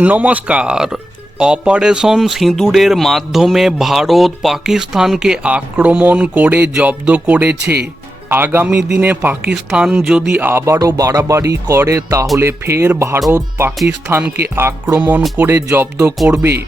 নমস্কার। অপারেশন সিঁদুরের মাধ্যমে ভারত পাকিস্তানকে আক্রমণ করে জব্দ করেছে। আগামী দিনে পাকিস্তান যদি আবারও বাড়াবাড়ি করে, তাহলে ফের ভারত পাকিস্তানকে আক্রমণ করে জব্দ করবে।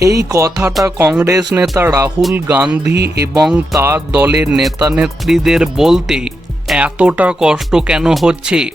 এই কথাটা কংগ্রেস নেতা রাহুল গান্ধী এবং তার দলের নেতানেত্রীদের বলতে এতটা কষ্ট কেন হচ্ছে?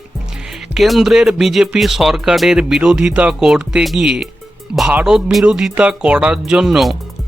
কেন্দ্রের বিজেপি সরকারের বিরোধিতা করতে গিয়ে ভারত বিরোধিতা করার জন্য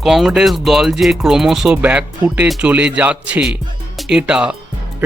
কংগ্রেস দল যে ক্রমশ ব্যাকফুটে চলে যাচ্ছে, এটা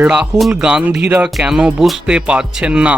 রাহুল গান্ধীরা কেন বুঝতে পারছেন না?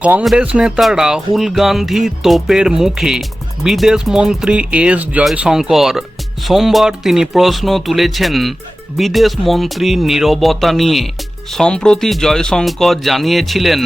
কংগ্রেস নেতা রাহুল গান্ধী তোপের মুখে বিদেশ মন্ত্রী এস জয়শঙ্কর। সোমবার তিনি প্রশ্ন তুলেছেন বিদেশ মন্ত্রীর নীরবতা নিয়ে। সম্প্রতি জয়শঙ্কর জানিয়েছিলেন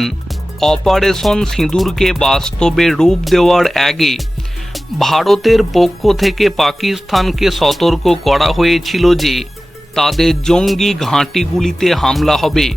অপারেশন সিঁদুরকে বাস্তবে রূপ দেওয়ার আগে ভারতের পক্ষ থেকে পাকিস্তানকে সতর্ক করা হয়েছিল যে তাদের জঙ্গি ঘাঁটিগুলিতে হামলা হবে।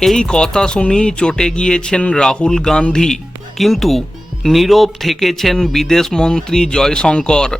এই কথা শুনেই চটে গিয়েছেন রাহুল গান্ধী, কিন্তু নীরব থেকেছেন বিদেশমন্ত্রী জয়শঙ্কর।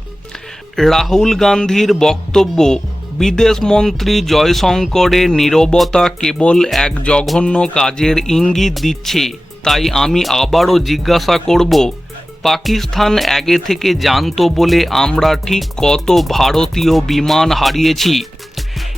রাহুল গান্ধীর বক্তব্য বিদেশমন্ত্রী জয়শঙ্করের নীরবতা কেবল এক জঘন্য কাজের ইঙ্গিত দিচ্ছে, তাই আমি আবারও জিজ্ঞাসা করব, পাকিস্তান আগে থেকে জানত বলে আমরা ঠিক কত ভারতীয় বিমান হারিয়েছি?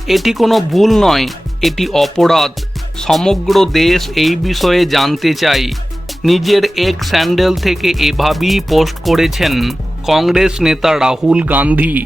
এটি কোনো ভুল নয়, এটি অপরাধ, সমগ্র দেশ এই বিষয়ে জানতে চাই। নিজের এক স্যান্ডেল থেকে এভাবেই পোস্ট করেছেন কংগ্রেস নেতা রাহুল গান্ধী।